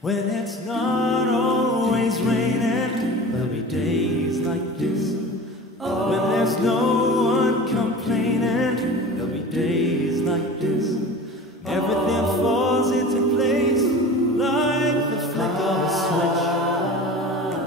When it's not always raining, there'll be days like this. When there's no one complaining, there'll be days like this. Everything falls into place like the flick of a switch.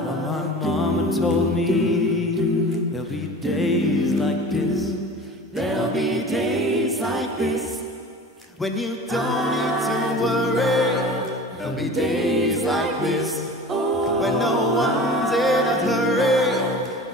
But my mama told me there'll be days like this. There'll be days like this when you don't need to worry. There'll be days like this when no one's in a hurry.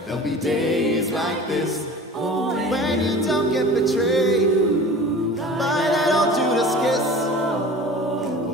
There'll be days like this when you don't get betrayed by that old Judas kiss.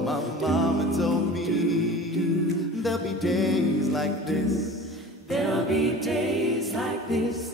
My mama told me there'll be days like this. There'll be days like this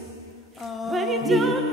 when you don't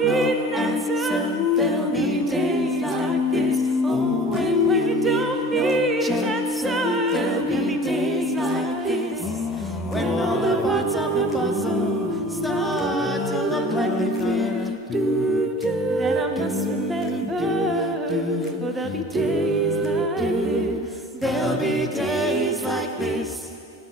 Oh, there'll be days like this. There'll be days like this,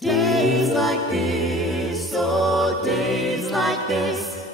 days like this, oh, days like this.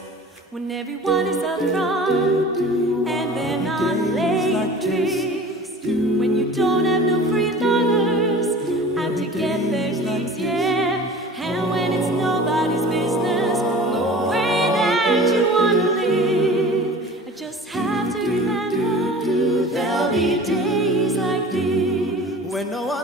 When everyone is up front and they're not late tricks. When you don't have no free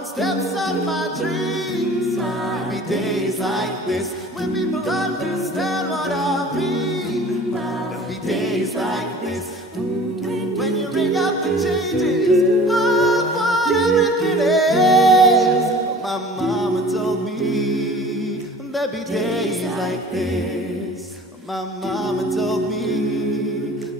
When no steps on my dreams, there'll be days like this. When people understand what I mean, there'll be days like this. When you ring out the changes, oh, for everything is. My mama told me there'll be days like this. My mama told me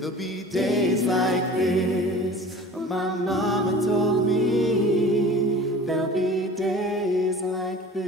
there'll be days like this. My mama told me When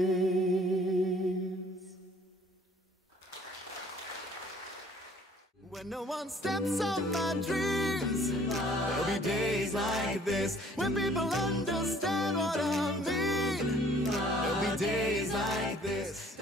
no one steps on my dreams, there'll be days like this. When people understand what I mean, there'll be days like this.